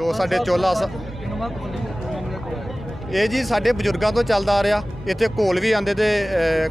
ਜੋ ਸਾਡੇ ਚੋਲਾ ਸ- ਇਹ ਜੀ ਸਾਡੇ ਬਜ਼ੁਰਗਾਂ ਤੋਂ ਚੱਲਦਾ ਆ ਰਿਹਾ। ਇੱਥੇ ਘੋਲ ਵੀ ਆਂਦੇ ਤੇ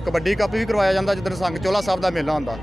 ਕਬੱਡੀ ਕੱਪ ਵੀ ਕਰਵਾਇਆ ਜਾਂਦਾ ਜਿੱਦਣ ਸੰਗ ਚੋਲਾ ਸਾਹਿਬ ਦਾ ਮੇਲਾ ਹੁੰਦਾ।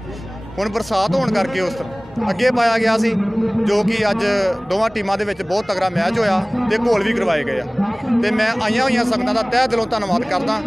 ਹੁਣ ਬਰਸਾਤ ਹੋਣ ਕਰਕੇ ਉਸ ਤਰ੍ਹਾਂ ਅੱਗੇ ਪਾਇਆ ਗਿਆ ਸੀ, ਜੋ ਕਿ ਅੱਜ ਦੋਵਾਂ ਟੀਮਾਂ ਦੇ ਵਿੱਚ ਬਹੁਤ ਤਗੜਾ ਮੈਚ ਹੋਇਆ ਤੇ ਘੋਲ ਵੀ ਕਰਵਾਏ ਗਏ ਆ। ਤੇ ਮੈਂ ਆਈਆਂ ਹੋਈਆਂ ਸੰਗਤਾਂ ਦਾ ਤਹਿ ਦਿਲੋਂ ਧੰਨਵਾਦ ਕਰਦਾ।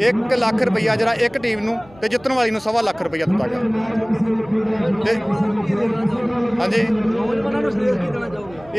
1 ਲੱਖ ਰੁਪਈਆ ਜਿਹੜਾ ਇੱਕ ਟੀਮ ਨੂੰ ਤੇ ਜਿੱਤਣ ਵਾਲੀ ਨੂੰ ਸਵਾ ਲੱਖ ਰੁਪਈਆ ਦਿੱਤਾ ਗਿਆ। ਤੇ ਹਾਂਜੀ।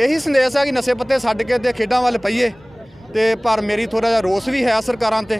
ਇਹੀ ਸੰਦੇਸ਼ ਹੈ ਕਿ ਨਸ਼ੇ ਪੱਤੇ ਛੱਡ ਕੇ ਤੇ ਖੇਡਾਂ ਵੱਲ ਪਈਏ। ਤੇ ਪਰ ਮੇਰੀ ਥੋੜਾ ਜਿਹਾ ਰੋਸ ਵੀ ਹੈ ਸਰਕਾਰਾਂ ਤੇ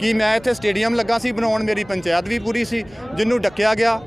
ਕਿ ਮੈਂ ਇੱਥੇ ਸਟੇਡੀਅਮ ਲੱਗਾ ਸੀ ਬਣਾਉਣ, ਮੇਰੀ ਪੰਚਾਇਤ ਵੀ ਪੂਰੀ ਸੀ ਜਿਹਨੂੰ ਡੱਕਿਆ ਗਿਆ,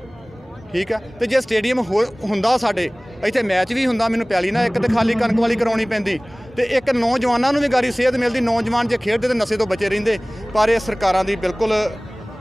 ਠੀਕ ਹੈ। ਤੇ ਜੇ ਸਟੇਡੀਅਮ ਹੋ- ਹੁੰਦਾ ਸਾਡੇ ਇੱਥੇ ਮੈਚ ਵੀ ਹੁੰਦਾ ਮੈਨੂੰ ਪਿਆਲੀ ਨਾ ਇੱਕ ਤੇ ਖਾਲੀ ਕਣਕ ਵਾਲੀ ਕਰਾਉਣੀ ਪੈਂਦੀ ਤੇ ਇੱਕ ਨੌਜਵਾਨਾਂ ਨੂੰ ਵੀ ਗਾਰੀ ਸਿਹਤ ਮਿਲਦੀ। ਨੌਜਵਾਨ ਜੇ ਖੇਡਦੇ ਤੇ ਨਸ਼ੇ ਤੋਂ ਬਚੇ ਰਹਿੰਦੇ ਪਰ ਇਹ ਸਰਕਾਰਾਂ ਦੀ ਬਿਲਕੁਲ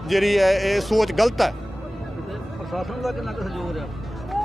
ਜਿਹੜੀ ਹੈ ਇਹ ਸੋਚ ਗਲਤ ਹੈ। ਪ੍ਰਸ਼ਾਸਨ ਦਾ ਕਿੰਨਾ ਕੁ ਸਹਿਯੋਗ ਰਿਹਾ?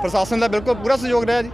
ਪ੍ਰਸ਼ਾਸਨ ਦਾ ਬਿਲਕੁਲ ਪੂਰਾ ਸਹਿਯੋਗ ਰਿਹਾ ਜੀ।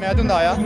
ਮੈਚ ਹੁੰਦਾ ਆ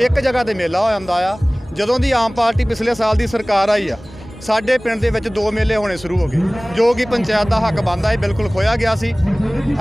ਇੱਕ ਜਗ੍ਹਾ ਤੇ ਮੇਲਾ ਹੋ ਜਾਂਦਾ ਆ ਜਦੋਂ ਦੀ ਆਮ ਪਾਰਟੀ ਪਿਛਲੇ ਸਾਲ ਦੀ ਸਰਕਾਰ ਆਈ ਆ ਸਾਡੇ ਪਿੰਡ ਦੇ ਵਿੱਚ ਦੋ ਮੇਲੇ ਹੋਣੇ ਸ਼ੁਰੂ ਹੋ ਗਏ, ਜੋ ਕਿ ਪੰਚਾਇਤ ਦਾ ਹੱਕ ਬਣਦਾ ਇਹ ਬਿਲਕੁਲ ਖੋਇਆ ਗਿਆ ਸੀ।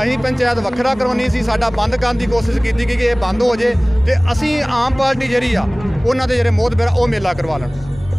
ਅਸੀਂ ਪੰਚਾਇਤ ਵੱਖਰਾ ਕਰਵਾਉਣੀ ਸੀ, ਸਾਡਾ ਬੰਦ ਕਰਨ ਦੀ ਕੋਸ਼ਿਸ਼ ਕੀਤੀ ਗਈ ਕਿ ਇਹ ਬੰਦ ਹੋ ਜੇ ਤੇ ਅਸੀਂ ਆਮ ਪਾਰਟੀ ਜਿਹੜੀ ਆ, ਉਹਨਾਂ ਦੇ ਜਿਹੜੇ ਮੋਹਤਬਰ ਉਹ ਮੇਲਾ ਕਰਵਾ ਲੈਣ।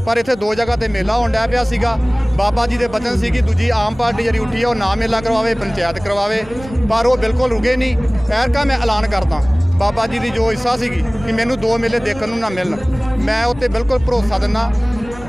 ਪਰ ਇੱਥੇ ਦੋ ਜਗ੍ਹਾ ਤੇ ਮੇਲਾ ਹੋਣ ਡਿਆ ਪਿਆ ਸੀਗਾ। ਬਾਬਾ ਜੀ ਦੇ ਬਚਨ ਸੀ ਕਿ ਦੂਜੀ ਆਮ ਪਾਰਟੀ ਜਿਹੜੀ ਉੱਠੀ ਆ, ਉਹ ਨਾ ਮੇਲਾ ਕਰਵਾਵੇ, ਪੰਚਾਇਤ ਕਰਵਾਵੇ, ਪਰ ਉਹ ਬਿਲਕੁਲ ਰੁਕੇ ਨਹੀਂ। ਐਰਕਾ ਮੈਂ ਐਲਾਨ ਕਰਦਾ, ਬਾਬਾ ਜੀ ਦੀ ਜੋ ਇੱਛਾ ਸੀਗੀ ਕਿ ਮੈਨੂੰ ਦੋ ਮੇਲੇ ਦੇਖਣ ਨੂੰ ਨਾ ਮਿਲਣ। ਮੈਂ ਉੱਤੇ ਬਿਲਕੁਲ ਭਰੋਸਾ ਦਿੰਦਾ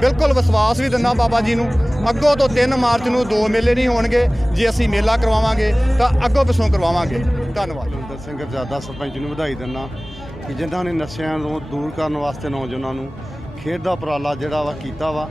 ਬਿਲਕੁਲ ਵਿਸ਼ਵਾਸ ਵੀ ਦਿੰਦਾ ਬਾਬਾ ਜੀ ਨੂੰ। ਅੱਗੋਂ ਤੋਂ 3 ਮਾਰਚ ਨੂੰ ਦੋ ਮੇਲੇ ਨਹੀਂ ਹੋਣਗੇ। ਜੇ ਅਸੀਂ ਮੇਲਾ ਕਰਵਾਵਾਂਗੇ, ਤਾਂ ਅੱਗੋਂ ਪਿੱਛੋਂ ਕਰਵਾਵਾਂਗੇ। ਧੰਨਵਾਦ। ਬਲਵਿੰਦਰ ਸਿੰਘ ਗਰਜਾਦਾ, ਸਰਪੰਚ ਨੂੰ ਵਧਾਈ ਦਿੰਦਾ ਕਿ ਜਿਨ੍ਹਾਂ ਨੇ ਨਸ਼ਿਆਂ ਨੂੰ ਦੂਰ ਕਰਨ ਵਾਸਤੇ ਨੌਜਵਾਨਾਂ ਨੂੰ ਖੇਡ ਦਾ ਉਪਰਾਲਾ ਜਿਹੜਾ ਵਾ ਕੀਤਾ ਵਾ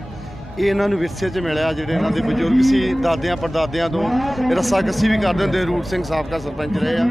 ਇਹ ਇਹਨਾਂ ਨੂੰ ਵਿਰਸੇ 'ਚ ਮਿਲਿਆ ਜਿਹੜੇ ਇਹਨਾਂ ਦੇ ਬਜ਼ੁਰਗ ਸੀ, ਦਾਦਿਆਂ ਪੜਦਾਦਿਆਂ ਤੋਂ ਇਹ ਰੱਸਾ ਕੱਸੀ ਵੀ ਕਰਦੇ ਹੁੰਦੇ, ਰੂਟ ਸਿੰਘ ਸਾਬਕਾ ਸਰਪੰਚ ਰਹੇ ਆ।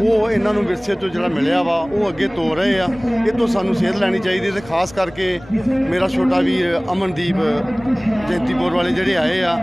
ਉਹ ਇਹਨਾਂ ਨੂੰ ਵਿਰਸੇ ਤੋਂ ਜਿਹੜਾ ਮਿਲਿਆ ਵਾ, ਉਹ ਅੱਗੇ ਤੋਰ ਰਹੇ ਆ। ਇਹ ਤੋਂ ਸਾਨੂੰ ਸੇਧ ਲੈਣੀ ਚਾਹੀਦੀ ਤੇ ਖਾਸ ਕਰਕੇ ਮੇਰਾ ਛੋਟਾ ਵੀਰ ਅਮਨਦੀਪ ਜੈਂਤੀਪੁਰ ਵਾਲੇ ਜਿਹੜੇ ਆਏ ਆ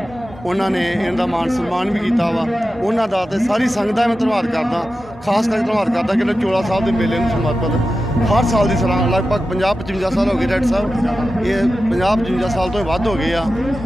ਉਹਨਾਂ ਨੇ ਇਹਨਾਂ ਦਾ ਮਾਨ ਸਨਮਾਨ ਵੀ ਕੀਤਾ ਵਾ। ਉਹਨਾਂ ਦਾ ਤੇ ਸਾਰੀ ਸੰਗਤ ਦਾ ਮੈਂ ਧੰਨਵਾਦ ਕਰਦਾ। ਖਾਸ ਕਰਕੇ ਧੰਨਵਾਦ ਕਰਦਾ ਕਿ ਚੋਲਾ ਸਾਹਿਬ ਦੇ ਮੇਲੇ ਨੂੰ ਸਮਰਪਿਤ। ਹਰ ਸਾਲ ਦੀ ਤਰ੍ਹਾਂ ਲਗਭਗ 50 55 ਸਾਲ ਹੋ ਗਏ ਡਾਕਟਰ ਸਾਹਿਬ। ਇਹ 50 55 ਸਾਲ ਤੋਂ ਵੱਧ ਹੋ ਗਏ ਆ।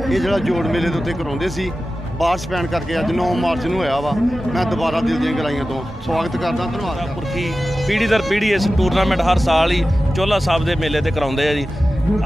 ਇਹ ਜਿਹੜਾ ਜੋੜ ਮੇਲੇ ਦੇ ਉੱਤੇ ਕਰਾਉਂਦੇ ਸੀ, ਬਾਰਸ਼ ਪੈਣ ਕਰਕੇ ਅੱਜ 9 ਮਾਰਚ ਨੂੰ ਹੋਇਆ ਵਾ। ਮੈਂ ਦੁਬਾਰਾ ਦਿਲ ਦੀਆਂ ਗਰਾਈਆਂ ਤੋਂ ਸਵਾਗਤ ਕਰਦਾ, ਧੰਨਵਾਦ ਪੁਰਖੀ ਪੀੜ੍ਹੀ ਦਰ ਪੀੜ੍ਹੀ ਇਸ ਟੂਰਨਾਮੈਂਟ ਹਰ ਸਾਲ ਹੀ ਚੋਲਾ ਸਾਹਿਬ ਦੇ ਮੇਲੇ ਤੇ ਕਰਾਉਂਦੇ ਆ ਜੀ।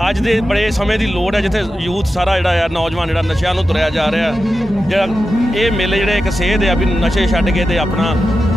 ਅੱਜ ਦੇ ਬੜੇ ਸਮੇਂ ਦੀ ਲੋੜ ਹੈ ਜਿੱਥੇ ਯੂਥ ਸਾਰਾ ਜਿਹੜਾ ਆ, ਨੌਜਵਾਨ ਜਿਹੜਾ ਨਸ਼ਿਆਂ ਨੂੰ ਤੁਰਿਆ ਜਾ ਰਿਹਾ ਜਿਹੜਾ ਇਹ ਮੇਲੇ ਜਿਹੜੇ ਇੱਕ ਸੇਧ ਆ ਵੀ ਨਸ਼ੇ ਛੱਡ ਕੇ ਤੇ ਆਪਣਾ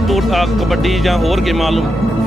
ਟੂਰ ਕਬੱਡੀ ਜਾਂ ਹੋਰ ਗੇਮਾਂ ਨੂੰ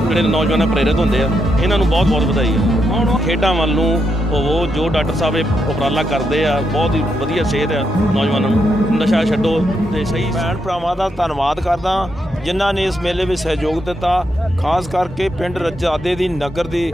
ਜਿਹੜੇ ਨੌਜਵਾਨਾਂ ਪ੍ਰੇਰਿਤ ਹੁੰਦੇ ਆ, ਇਹਨਾਂ ਨੂੰ ਬਹੁਤ ਬਹੁਤ ਵਧਾਈ ਆ। ਹੁਣ ਖੇਡਾਂ ਵੱਲ ਨੂੰ ਉਹ ਜੋ ਡਾਕਟਰ ਸਾਹਿਬ ਇਹ ਉਪਰਾਲਾ ਕਰਦੇ ਆ, ਬਹੁਤ ਹੀ ਵਧੀਆ ਸੇਧ ਆ ਨੌਜਵਾਨਾਂ ਨੂੰ। ਨਸ਼ਾ ਛੱਡੋ ਤੇ ਸਹੀ ਭੈਣ ਭਰਾਵਾਂ ਦਾ ਧੰਨਵਾਦ ਕਰਦਾ ਜਿਨ੍ਹਾਂ ਨੇ ਇਸ ਮੇਲੇ ਵਿੱਚ ਸਹਿਯੋਗ ਦਿੱਤਾ, ਖਾਸ ਕਰਕੇ ਪਿੰਡ ਰਜਾਦੇ ਦੀ ਨਗਰ ਦੀ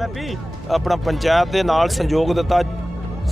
ਆਪਣਾ ਪੰਚਾਇਤ ਦੇ ਨਾਲ ਸੰਯੋਗ ਦਿੱਤਾ।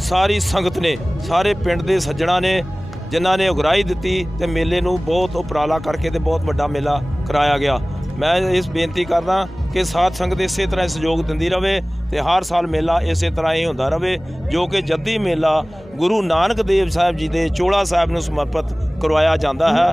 ਸਾਰੀ ਸੰਗਤ ਨੇ, ਸਾਰੇ ਪਿੰਡ ਦੇ ਸੱਜਣਾ ਨੇ, ਜਿਨ੍ਹਾਂ ਨੇ ਉਗਰਾਹੀ ਦਿੱਤੀ ਤੇ ਮੇਲੇ ਨੂੰ ਬਹੁਤ ਉਪਰਾਲਾ ਕਰਕੇ ਤੇ ਬਹੁਤ ਵੱਡਾ ਮੇਲਾ ਕਰਾਇਆ ਗਿਆ। ਮੈਂ ਇਸ ਬੇਨਤੀ ਕਰਦਾ ਕਿ ਸਾਧ ਸੰਗਤ ਇਸੇ ਤਰ੍ਹਾਂ ਹੀ ਸਹਿਯੋਗ ਦਿੰਦੀ ਰਵੇ ਤੇ ਹਰ ਸਾਲ ਮੇਲਾ ਇਸੇ ਤਰ੍ਹਾਂ ਹੀ ਹੁੰਦਾ ਰਵੇ, ਜੋ ਕਿ ਜੱਦੀ ਮੇਲਾ ਗੁਰੂ ਨਾਨਕ ਦੇਵ ਸਾਹਿਬ ਜੀ ਦੇ ਚੋਲਾ ਸਾਹਿਬ ਨੂੰ ਸਮਰਪਿਤ ਕਰਵਾਇਆ ਜਾਂਦਾ ਹੈ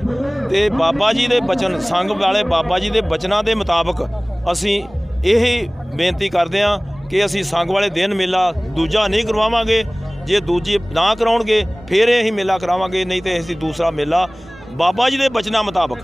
ਤੇ ਬਾਬਾ ਜੀ ਦੇ ਬਚਨ, ਸੰਗ ਵਾਲੇ ਬਾਬਾ ਜੀ ਦੇ ਬਚਨਾਂ ਦੇ ਮੁਤਾਬਕ ਅਸੀਂ ਇਹ ਬੇਨਤੀ ਕਰਦੇ ਹਾਂ ਕਿ ਅਸੀਂ ਸੰਗ ਵਾਲੇ ਦਿਨ ਮੇਲਾ ਦੂਜਾ ਨਹੀਂ ਕਰਵਾਵਾਂਗੇ, ਜੇ ਦੂਜੀ ਨਾ ਕਰਾਉਣਗੇ, ਫਿਰ ਇਹ ਮੇਲਾ ਕਰਾਵਾਂਗੇ, ਨਹੀਂ ਤੇ ਅਸੀਂ ਦੂਸਰਾ ਮੇਲਾ ਬਾਬਾ ਜੀ ਦੇ ਬਚਨਾਂ ਮੁਤਾਬਕ।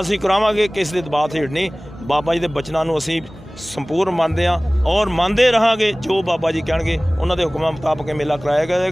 ਅਸੀਂ ਕਰਾਵਾਂਗੇ ਕਿਸੇ ਦੇ ਦਬਾਅ ਹੇਠ ਨਹੀਂ। ਬਾਬਾ ਜੀ ਦੇ ਬਚਨਾਂ ਨੂੰ ਅਸੀਂ ਸੰਪੂਰਨ ਮੰਨਦੇ ਹਾਂ ਔਰ ਮੰਨਦੇ ਰਹਾਂਗੇ ਜੋ ਬਾਬਾ ਜੀ ਕਹਿਣਗੇ, ਉਹਨਾਂ ਦੇ ਹੁਕਮਾਂ ਮੁਤਾਬਕ ਇਹ ਮੇਲਾ ਕਰਾਇਆ ਜਾਏਗਾ।